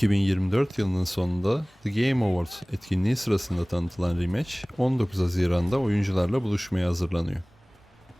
2024 yılının sonunda The Game Awards etkinliği sırasında tanıtılan Rematch 19 Haziran'da oyuncularla buluşmaya hazırlanıyor.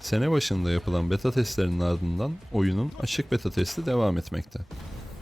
Sene başında yapılan beta testlerinin ardından oyunun açık beta testi devam etmekte.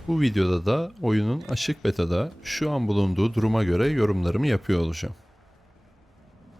Bu videoda da oyunun açık betada şu an bulunduğu duruma göre yorumlarımı yapıyor olacağım.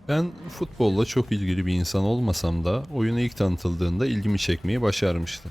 Ben futbolla çok ilgili bir insan olmasam da oyuna ilk tanıtıldığında ilgimi çekmeyi başarmıştı.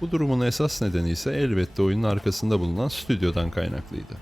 Bu durumun esas nedeni ise elbette oyunun arkasında bulunan stüdyodan kaynaklıydı.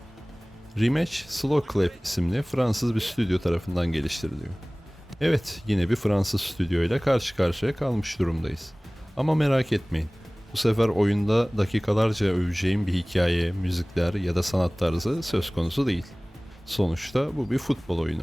Rematch Slow Clap isimli Fransız bir stüdyo tarafından geliştiriliyor. Evet, yine bir Fransız stüdyoyla karşı karşıya kalmış durumdayız. Ama merak etmeyin. Bu sefer oyunda dakikalarca öveceğim bir hikaye, müzikler ya da sanat tarzı söz konusu değil. Sonuçta bu bir futbol oyunu.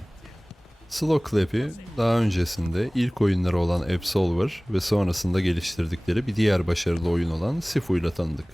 Slow Clap'i daha öncesinde ilk oyunları olan Absolver ve sonrasında geliştirdikleri bir diğer başarılı oyun olan Sifu ile tanıdık.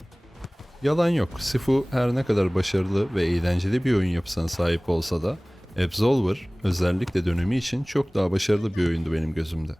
Yalan yok, Sifu her ne kadar başarılı ve eğlenceli bir oyun yapısına sahip olsa da Absolver özellikle dönemi için çok daha başarılı bir oyundu benim gözümde.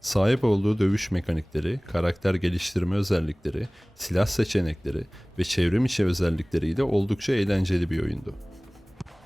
Sahip olduğu dövüş mekanikleri, karakter geliştirme özellikleri, silah seçenekleri ve çevrim içi özellikleriyle oldukça eğlenceli bir oyundu.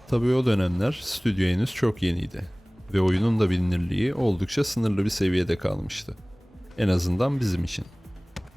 Tabii o dönemler stüdyo henüz çok yeniydi ve oyunun da bilinirliği oldukça sınırlı bir seviyede kalmıştı. En azından bizim için.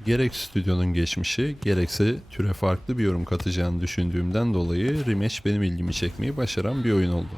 Gerek stüdyonun geçmişi, gerekse türe farklı bir yorum katacağını düşündüğümden dolayı Rematch benim ilgimi çekmeyi başaran bir oyun oldu.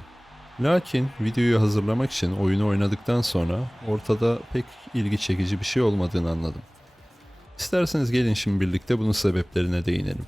Lakin videoyu hazırlamak için oyunu oynadıktan sonra ortada pek ilgi çekici bir şey olmadığını anladım. İsterseniz gelin şimdi birlikte bunun sebeplerine değinelim.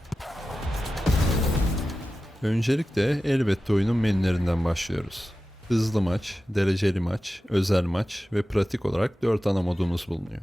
Öncelikle elbette oyunun menülerinden başlıyoruz. Hızlı maç, dereceli maç, özel maç ve pratik olarak 4 ana modumuz bulunuyor.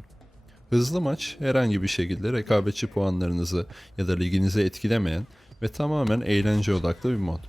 Hızlı maç herhangi bir şekilde rekabetçi puanlarınızı ya da liginizi etkilemeyen ve tamamen eğlence odaklı bir mod.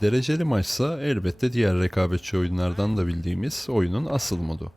Dereceli maçsa elbette diğer rekabetçi oyunlardan da bildiğimiz oyunun asıl modu.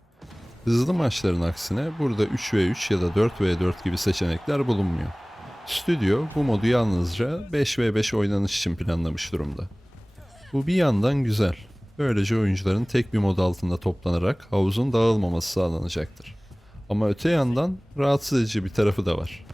Hızlı maçların aksine burada 3v3 ya da 4v4 gibi seçenekler bulunmuyor. Stüdyo bu modu yalnızca 5v5 oynanış için planlamış durumda. Bu bir yandan güzel. Böylece oyuncuların tek bir mod altında toplanarak havuzun dağılmaması sağlanacaktır. Ama öte yandan rahatsız edici bir tarafı da var.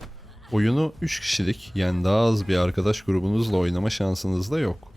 Oyunu 3 kişilik yani daha az bir arkadaş grubunuzla oynama şansınız da yok.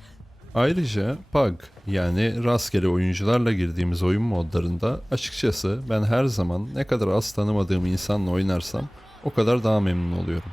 Ayrıca PUG yani rastgele oyuncularla girdiğimiz oyun modlarında açıkçası ben her zaman ne kadar az tanımadığım insanla oynarsam o kadar daha memnun oluyorum.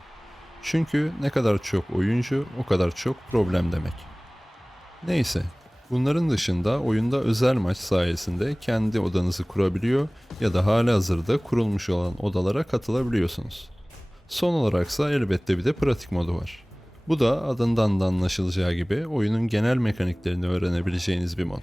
Çünkü ne kadar çok oyuncu o kadar çok problem demek. Neyse, bunların dışında oyunda özel maç sayesinde kendi odanızı kurabiliyor ya da hali hazırda kurulmuş olan odalara katılabiliyorsunuz. Son olaraksa elbette bir de pratik modu var. Bu da adından da anlaşılacağı gibi oyunun genel mekaniklerini öğrenebileceğiniz bir mod.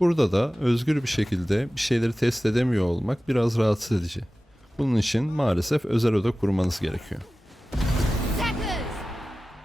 Burada da özgür bir şekilde bir şeyleri test edemiyor olmak biraz rahatsız edici. Bunun için maalesef özel oda kurmanız gerekiyor.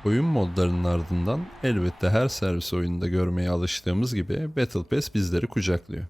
Oyun modlarının ardından elbette her servis oyununda görmeye alıştığımız gibi Battle Pass bizleri kucaklıyor.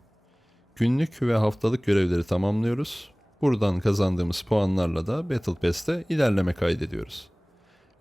Günlük ve haftalık görevleri tamamlıyoruz. Buradan kazandığımız puanlarla da Battle Pass'te ilerleme kaydediyoruz.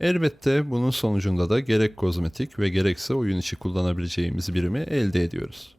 Elbette bunun sonucunda da gerek kozmetik ve gerekse oyun içi kullanabileceğimiz birimi elde ediyoruz.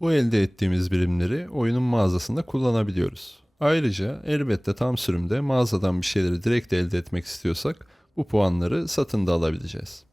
Bu elde ettiğimiz birimleri oyunun mağazasında kullanabiliyoruz. Ayrıca elbette tam sürümde mağazadan bir şeyleri direkt elde etmek istiyorsak bu puanları satın da alabileceğiz.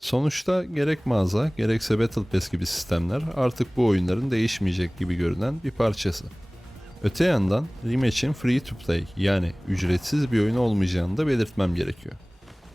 Sonuçta gerek mağaza gerekse Battle Pass gibi sistemler artık bu oyunların değişmeyecek gibi görünen bir parçası. Öte yandan Rematch'in free to play yani ücretsiz bir oyun olmayacağını da belirtmem gerekiyor.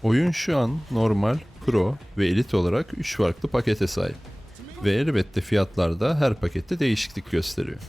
Oyun şu an normal, pro ve elit olarak 3 farklı pakete sahip. Ve elbette fiyatlar da her pakette değişiklik gösteriyor.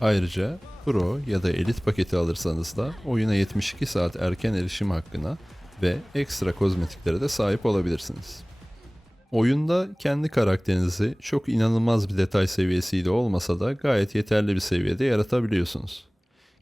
Ayrıca Pro ya da Elit paketi alırsanız da oyuna 72 saat erken erişim hakkına ve ekstra kozmetiklere de sahip olabilirsiniz. Oyunda kendi karakterinizi çok inanılmaz bir detay seviyesiyle olmasa da gayet yeterli bir seviyede yaratabiliyorsunuz.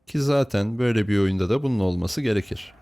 Ki zaten böyle bir oyunda da bunun olması gerekir.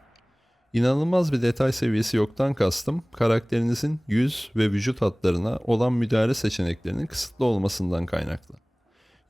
İnanılmaz bir detay seviyesi yoktan kastım karakterinizin yüz ve vücut hatlarına olan müdahale seçeneklerinin kısıtlı olmasından kaynaklı.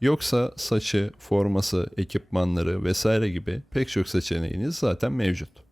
Yoksa saçı, forması, ekipmanları vesaire gibi pek çok seçeneğiniz zaten mevcut.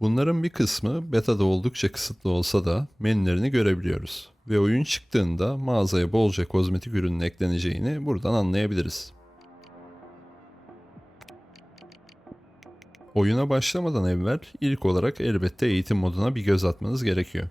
Bunların bir kısmı beta'da oldukça kısıtlı olsa da menülerini görebiliyoruz ve oyun çıktığında mağazaya bolca kozmetik ürünün ekleneceğini buradan anlayabiliriz. Oyuna başlamadan evvel ilk olarak elbette eğitim moduna bir göz atmanız gerekiyor.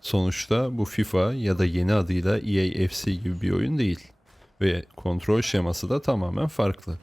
Sonuçta bu FIFA ya da yeni adıyla EA FC gibi bir oyun değil. Ve kontrol şeması da tamamen farklı.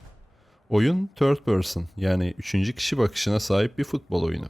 Oyun third person yani üçüncü kişi bakışına sahip bir futbol oyunu.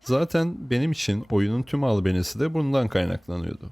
Zaten benim için oyunun tüm albenisi de bundan kaynaklanıyordu.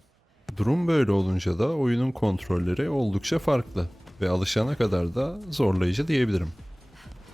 Durum böyle olunca da oyunun kontrolleri oldukça farklı ve alışana kadar da zorlayıcı diyebilirim.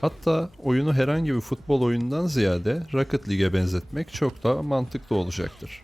Hatta oyunu herhangi bir futbol oyunundan ziyade Rocket League'e benzetmek çok daha mantıklı olacaktır.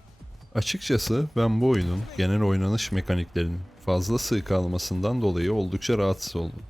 Açıkçası ben bu oyunun genel oynanış mekaniklerinin fazla sığ kalmasından dolayı oldukça rahatsız oldum.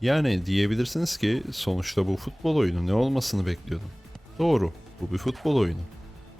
Yani diyebilirsiniz ki sonuçta bu futbol oyunu ne olmasını bekliyordum. Doğru, bu bir futbol oyunu.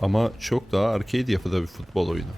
Ama çok daha arcade yapıda bir futbol oyunu.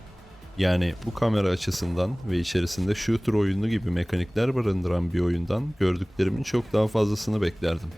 Yani bu kamera açısından ve içerisinde shooter oyunu gibi mekanikler barındıran bir oyundan gördüklerimin çok daha fazlasını beklerdim.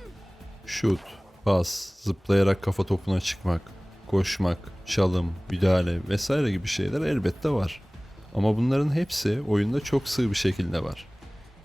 Shoot, pas, zıplayarak kafa topuna çıkmak, koşmak, çalım, müdahale vesaire gibi şeyler elbette var. Ama bunların hepsi oyunda çok sığ bir şekilde var.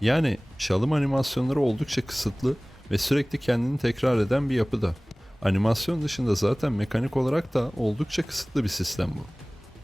Yani çalım animasyonları oldukça kısıtlı ve sürekli kendini tekrar eden bir yapıda. Animasyon dışında zaten mekanik olarak da oldukça kısıtlı bir sistem bu.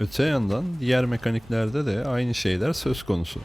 Öte yandan diğer mekaniklerde de aynı şeyler söz konusu.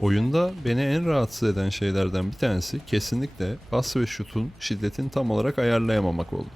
Oyunda beni en rahatsız eden şeylerden bir tanesi kesinlikle pas ve şutun şiddetini tam olarak ayarlayamamak oldu.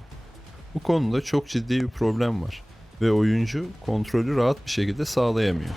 Bu konuda çok ciddi bir problem var ve oyuncu kontrolü rahat bir şekilde sağlayamıyor.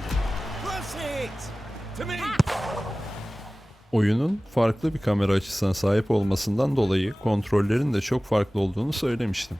Oyunun farklı bir kamera açısına sahip olmasından dolayı kontrollerin de çok farklı olduğunu söylemiştim.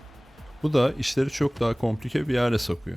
Bu da işleri çok daha komplike bir hale sokuyor.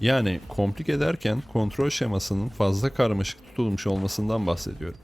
Yani komplike derken kontrol şemasının fazla karmaşık tutulmuş olmasından bahsediyorum.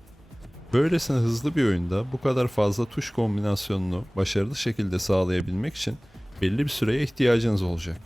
Böylesine hızlı bir oyunda bu kadar fazla tuş kombinasyonunu başarılı şekilde sağlayabilmek için belli bir süreye ihtiyacınız olacak.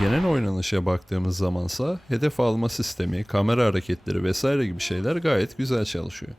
Genel oynanışa baktığımız zamansa hedef alma sistemi, kamera hareketleri vesaire gibi şeyler gayet güzel çalışıyor.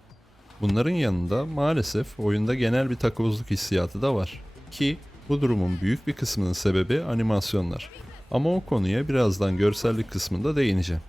Bunların yanında maalesef oyunda genel bir takozluk hissiyatı da var. Ki bu durumun büyük bir kısmının sebebi animasyonlar. Ama o konuya birazdan görsellik kısmında değineceğim.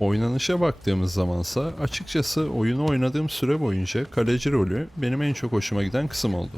Oynanışa baktığımız zamansa açıkçası oyunu oynadığım süre boyunca kaleci rolü benim en çok hoşuma giden kısım oldu.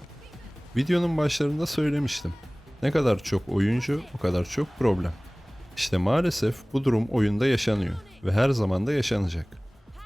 Videonun başlarında söylemiştim. Ne kadar çok oyuncu o kadar çok problem. İşte maalesef bu durum oyunda yaşanıyor ve her zaman da yaşanacak.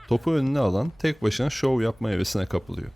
Topu önüne alan tek başına şov yapma hevesine kapılıyor.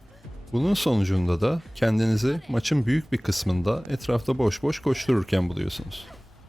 Bunun sonucunda da kendinizi maçın büyük bir kısmında etrafta boş boş koştururken buluyorsunuz.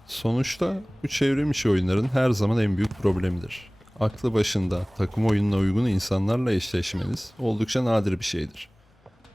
Sonuçta bu çevrim içi oyunların her zaman en büyük problemidir. Aklı başında takım oyununa uygun insanlarla eşleşmeniz oldukça nadir bir şeydir.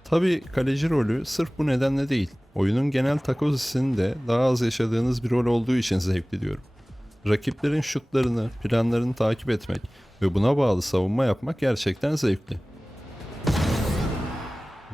Tabi kaleci rolü sırf bu nedenle değil. Oyunun genel takoz hissini de daha az yaşadığınız bir rol olduğu için zevkli diyorum. Rakiplerin şutlarını, planlarını takip etmek ve buna bağlı savunma yapmak gerçekten zevkli.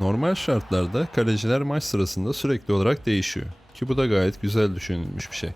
Normal şartlarda kaleciler maç sırasında sürekli olarak değişiyor ki bu da gayet güzel düşünülmüş bir şey.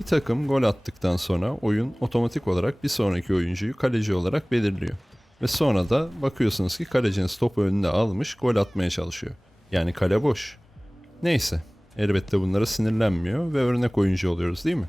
Bir takım gol attıktan sonra oyun otomatik olarak bir sonraki oyuncuyu kaleci olarak belirliyor. Ve sonra da bakıyorsunuz ki kaleciniz topu önüne almış gol atmaya çalışıyor. Yani kale boş. Neyse. Elbette bunlara sinirlenmiyor ve örnek oyuncu oluyoruz değil mi?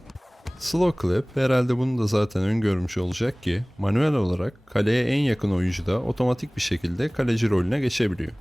Slow Clap herhalde bunu da zaten öngörmüş olacak ki manuel olarak kaleye en yakın oyuncu da otomatik bir şekilde kaleci rolüne geçebiliyor.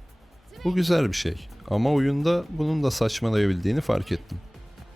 Bu güzel bir şey ama oyunda bunun da saçmalayabildiğini fark ettim.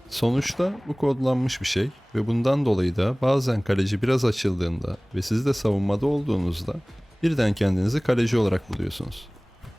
Sonuçta bu kodlanmış bir şey ve bundan dolayı da bazen kaleci biraz açıldığında ve siz de savunmada olduğunuzda birden kendinizi kaleci olarak buluyorsunuz.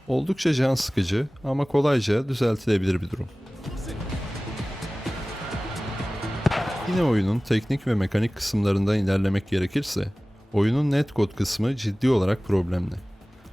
Oldukça can sıkıcı ama kolayca düzeltilebilir bir durum. Yine oyunun teknik ve mekanik kısımlarından ilerlemek gerekirse, oyunun netcode kısmı ciddi olarak problemli.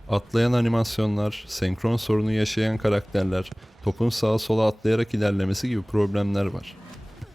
Atlayan animasyonlar, senkron sorunu yaşayan karakterler, topun sağa sola atlayarak ilerlemesi gibi problemler var.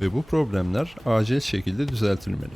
Ve bu problemler acil şekilde düzeltilmeli.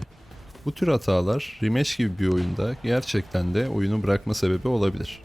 Bu tür hatalar rematch gibi bir oyunda gerçekten de oyunu bırakma sebebi olabilir.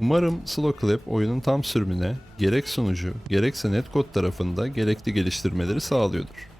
Umarım Slow Clap oyunun tam sürümüne gerek sunucu gerekse netcode tarafında gerekli geliştirmeleri sağlıyordur.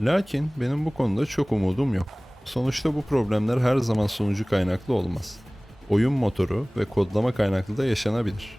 Lakin benim bu konuda çok umudum yok. Sonuçta bu problemler her zaman sunucu kaynaklı olmaz. Oyun motoru ve kodlama kaynaklı da yaşanabilir.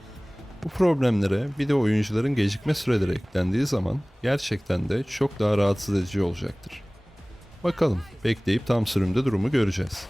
Bu problemlere bir de oyuncuların gecikme süreleri eklendiği zaman gerçekten de çok daha rahatsız edici olacaktır. Bakalım, bekleyip tam sürümde durumu göreceğiz.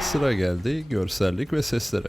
Sıra geldi görsellik ve seslere.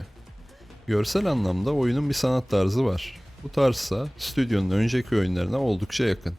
Görsel anlamda oyunun bir sanat tarzı var. Bu tarzsa stüdyonun önceki oyunlarına oldukça yakın.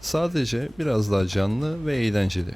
Sadece biraz daha canlı ve eğlenceli.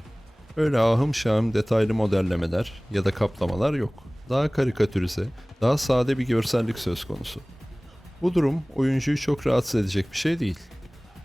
Öyle ahım şahım detaylı modellemeler ya da kaplamalar yok. Daha karikatürize, daha sade bir görsellik söz konusu. Bu durum oyuncuyu çok rahatsız edecek bir şey değil.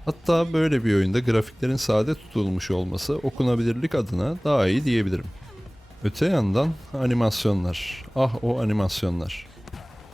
Hatta böyle bir oyunda grafiklerin sade tutulmuş olması okunabilirlik adına daha iyi diyebilirim. Öte yandan animasyonlar. Ah o animasyonlar.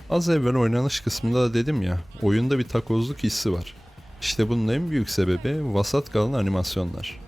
Az evvel oynanış kısmında da dedim ya, oyunda bir takozluk hissi var. İşte bunun en büyük sebebi vasat kalan animasyonlar.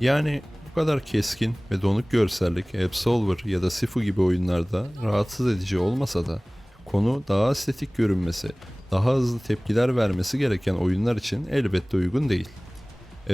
Yani bu kadar keskin ve donuk görsellik Absolver ya da Sifu gibi oyunlarda rahatsız edici olmasa da konu daha estetik görünmesi, daha hızlı tepkiler vermesi gereken oyunlar için elbette uygun değil.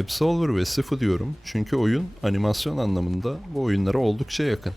Absolver ve Sifu diyorum çünkü oyun animasyon anlamında bu oyunlara oldukça yakın.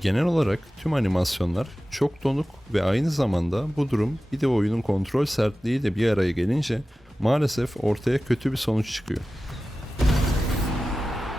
Genel olarak tüm animasyonlar çok donuk ve aynı zamanda bu durum bir de oyunun kontrol sertliği de bir araya gelince maalesef ortaya kötü bir sonuç çıkıyor.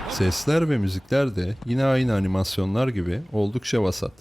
Sesler ve müzikler de yine aynı animasyonlar gibi oldukça vasat.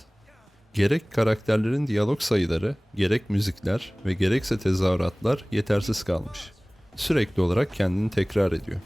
Gerek karakterlerin diyalog sayıları, gerek müzikler ve gerekse tezahüratlar yetersiz kalmış. Sürekli olarak kendini tekrar ediyor.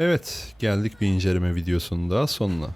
Evet, geldik bir inceleme videosunun daha sonuna.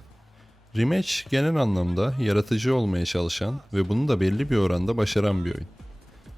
Rematch genel anlamda yaratıcı olmaya çalışan ve bunu da belli bir oranda başaran bir oyun.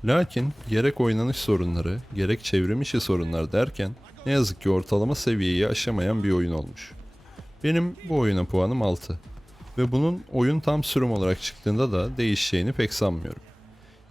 Lakin gerek oynanış sorunları, gerek çevrim içi sorunlar derken ne yazık ki ortalama seviyeyi aşamayan bir oyun olmuş. Benim bu oyuna puanım 6 ve bunun oyun tam sürüm olarak çıktığında da değişeceğini pek sanmıyorum.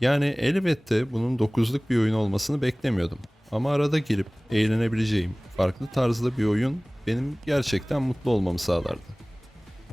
Yani elbette bunun 9'luk bir oyun olmasını beklemiyordum. Ama arada girip eğlenebileceğim farklı tarzda bir oyun benim gerçekten mutlu olmamı sağlardı.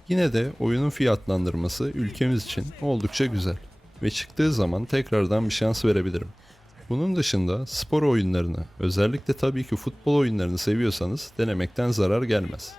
Yine de oyunun fiyatlandırması ülkemiz için oldukça güzel ve çıktığı zaman tekrardan bir şans verebilirim. Bunun dışında spor oyunlarını, özellikle tabii ki futbol oyunlarını seviyorsanız denemekten zarar gelmez.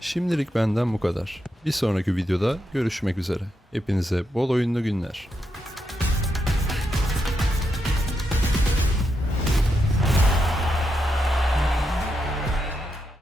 Şimdilik benden bu kadar. Bir sonraki videoda görüşmek üzere. Hepinize bol oyunlu günler.